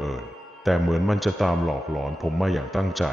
เอิญแต่เหมือนมันจะตามหลอกหลอนผมมาอย่างตั้งใจ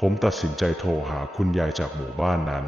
ผมตัดสินใจโทรหาคุณยายจากหมู่บ้านนั้น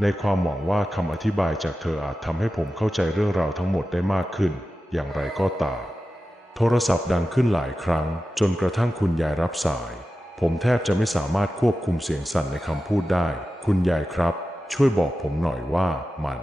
ในความหวังว่าคำอธิบายจากเธออาจทำให้ผมเข้าใจเรื่องราวทั้งหมดได้มากขึ้น อย่างไรก็ตาม โทรศัพท์ดังขึ้นหลายครั้ง จนกระทั่งคุณยายรับสาย ผมแทบจะไม่สามารถควบคุมเสียงสั่นในคำพูดได้ คุณยายครับ ช่วยบอกผมหน่อยว่ามัน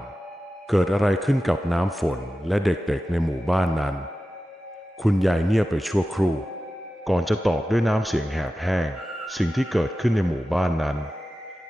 เกิดอะไรขึ้นกับน้ำฝนและเด็กๆในหมู่บ้านนั้น คุณยายเงียบไปชั่วครู่ ก่อนจะตอบด้วยน้ำเสียงแหบแห้ง สิ่งที่เกิดขึ้นในหมู่บ้านนั้น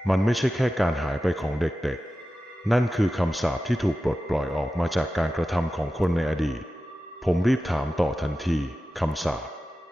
มันไม่ใช่แค่การหายไปของเด็กๆ นั่นคือคำสาปที่ถูกปลดปล่อยออกมาจากการกระทำของคนในอดีต ผมรีบถามต่อทันทีคำสาป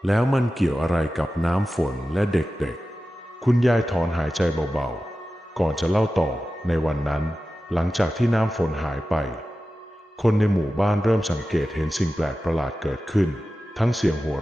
แล้วมันเกี่ยวอะไรกับน้ำฝนและเด็กๆ คุณยายถอนหายใจเบาๆ ก่อนจะเล่าต่อในวันนั้น หลังจากที่น้ำฝนหายไป คนในหมู่บ้านเริ่มสังเกตเห็นสิ่งแปลกประหลาดเกิดขึ้น ทั้งเสียงหัว